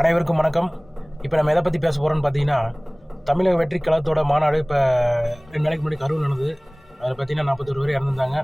அனைவருக்கும் வணக்கம். இப்போ நம்ம எதை பற்றி பேச போகிறோம்னு பார்த்தீங்கன்னா தமிழக வெற்றி கழகத்தோட மாநாடு இப்போ ரெண்டு நாளைக்கு முன்னாடி கரூர் நடந்தது. அதில் பார்த்தீங்கன்னா நாற்பத்தொரு பேர் இறந்துருந்தாங்க.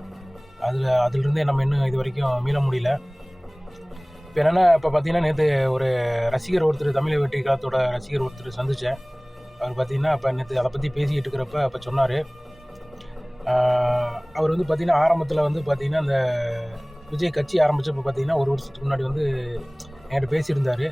அதில் அதிலிருந்தே நம்ம இன்னும் இது வரைக்கும் மீள முடியல. இப்போ என்னென்னா இப்போ பார்த்தீங்கன்னா நேற்று ஒரு ரசிகர் ஒருத்தர் தமிழக வெற்றி கழகத்தோட ரசிகர் ஒருத்தர் சந்தித்தேன் அவர் பார்த்தீங்கன்னா இப்போ நேற்று அதை பற்றி பேசிக்கிட்டு இருக்கிறப்ப அப்போ சொன்னார். அவர் வந்து பார்த்தீங்கன்னா ஆரம்பத்தில் வந்து பார்த்தீங்கன்னா அந்த விஜய் கட்சி ஆரம்பித்தப்போ பார்த்தீங்கன்னா ஒரு வருஷத்துக்கு முன்னாடி வந்து என்கிட்ட பேசியிருந்தார்.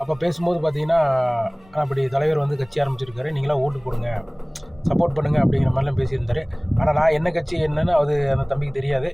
அப்போ பேசும்போது பார்த்தீங்கன்னா அப்படி தலைவர் வந்து கட்சி ஆரம்பிச்சிருக்காரு. நீங்களாம் ஓட்டு போடுங்க சப்போர்ட் பண்ணுங்க அப்படிங்கிற மாதிரிலாம் பேசியிருந்தாரு. ஆனால் நான் என்ன கட்சி என்னன்னு அது அந்த தம்பிக்கு தெரியாது.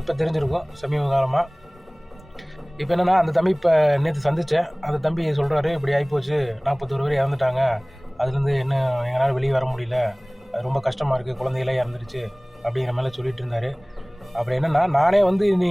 இப்போ தெரிஞ்சிருக்கும் சமீப காலமாக இப்போ என்னென்னா அந்த தம்பி இப்போ நேற்று சந்தித்தேன் அந்த தம்பி சொல்கிறாரு இப்படி ஆகிப்போச்சு நாற்பத்தோரு பேர் இறந்துட்டாங்க. அதுலேருந்து என்ன எங்களால் வெளியே வர முடியல. அது ரொம்ப கஷ்டமாக இருக்குது குழந்தைகளே இறந்துருச்சு அப்படிங்கிற மாதிரிலாம் சொல்லிட்டு இருந்தார். அப்புறம் என்னென்னா நானே வந்து நீ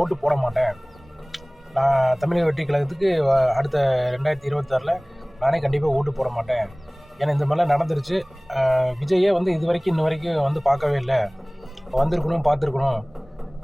ஓட்டு போட மாட்டேன். நான் தமிழக வெற்றி கழகத்துக்கு வ- அடுத்த ரெண்டாயிரத்தி இருபத்தாறில் நானே கண்டிப்பாக ஓட்டு போட மாட்டேன். ஏன்னா இந்த மாதிரிலாம் நடந்துருச்சு. விஜயே வந்து இது வரைக்கும் இன்ன வரைக்கும் வந்து பார்க்கவே இல்லை. வந்திருக்கணும் பார்த்துருக்கணும்.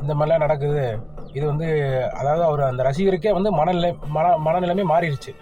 இந்த மாதிரிலாம் நடக்குது. இது வந்து அதாவது அவர் அந்த ரசிகருக்கே வந்து மனநிலை மன மனநிலைமை மாறிடுச்சு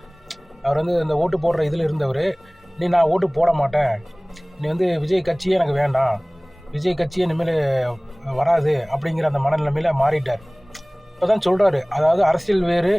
அவர் வந்து அந்த ஓட்டு போடுற இதில் இருந்தவர் நீ நான் ஓட்டு போட மாட்டேன். நீ வந்து விஜய் கட்சியே எனக்கு வேண்டாம். விஜய் கட்சியே இனிமேல் வராது. அப்படிங்கிற அந்த மனநிலைமையில் மாறிட்டார். இப்போ தான் சொல்கிறாரு அதாவது அரசியல் வேறு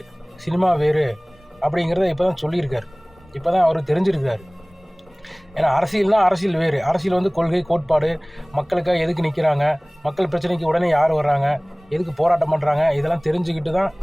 சினிமா வேறு அப்படிங்கிறத இப்போ தான் சொல்லியிருக்காரு. இப்போ தான் அவர் தெரிஞ்சிருக்காரு. ஏன்னா அரசியல்னால் அரசியல் வேறு. அரசியல் வந்து கொள்கை கோட்பாடு மக்களுக்காக எதுக்கு நிற்கிறாங்க மக்கள் பிரச்சனைக்கு உடனே யார் வர்றாங்க? எதுக்கு போராட்டம் பண்ணுறாங்க இதெல்லாம் தெரிஞ்சுக்கிட்டு தான்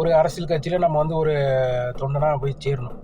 ஒரு அரசியல் கட்சியில் நம்ம வந்து ஒரு தொண்டனாக போய் சேரணும்.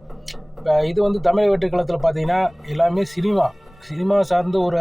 இப்போ இது வந்து தமிழ் வெற்றி பார்த்தீங்கன்னா எல்லாமே சினிமா. சினிமா சார்ந்து ஒரு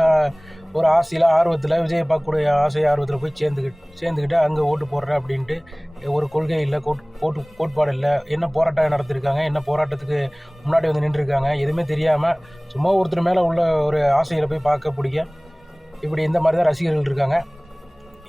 ஒரு ஆசையில் ஆர்வத்தில் விஜய் பார்க்கக்கூடிய ஆசை ஆர்வத்தில் போய் சேர்ந்துக்கிட்டு சேர்ந்துக்கிட்டு அங்கே ஓட்டு போடுறேன் அப்படின்ட்டு ஒரு கொள்கை இல்லை கோட் கோட்டு கோட்பாடு இல்லை. என்ன போராட்டம் நடத்திருக்காங்க என்ன போராட்டத்துக்கு முன்னாடி வந்து நின்றுருக்காங்க எதுவுமே தெரியாமல் சும்மா ஒருத்தர் மேலே உள்ள ஒரு ஆசையில் போய் பார்க்க பிடிக்க. இப்படி இந்த மாதிரி தான் ரசிகர்கள் இருக்காங்க.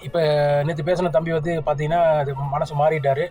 இப்போ நேற்று பேசின தம்பி வந்து பார்த்தீங்கன்னா அது மனசு மாறிட்டார்.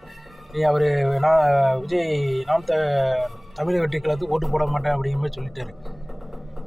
அவர் நான் விஜய் நாம் த தமிழக வெற்றி கழகத்துக்கு ஓட்டு போட மாட்டேன் அப்படிங்கிற மாதிரி சொல்லிட்டாரு.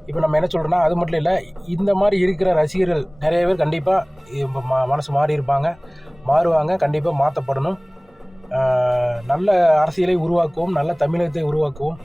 இப்போ நம்ம என்ன சொல்கிறோன்னா அது மட்டும் இல்லை இந்த மாதிரி இருக்கிற ரசிகர்கள் நிறைய பேர் கண்டிப்பாக மனசு மாறி இருப்பாங்க. மாறுவாங்க கண்டிப்பாக மாற்றப்படணும் நல்ல அரசியலை உருவாக்குவோம் நல்ல தமிழகத்தை உருவாக்குவோம்.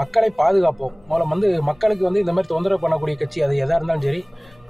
மக்களை பாதுகாப்போம். மூலம் வந்து மக்களுக்கு வந்து இந்த மாதிரி தொந்தரவு பண்ணக்கூடிய கட்சி அது எதாக இருந்தாலும் சரி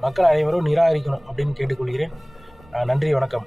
மக்கள் அனைவரும் நிராகரிக்கணும் அப்படின்னு கேட்டுக்கொள்கிறேன். நன்றி வணக்கம்.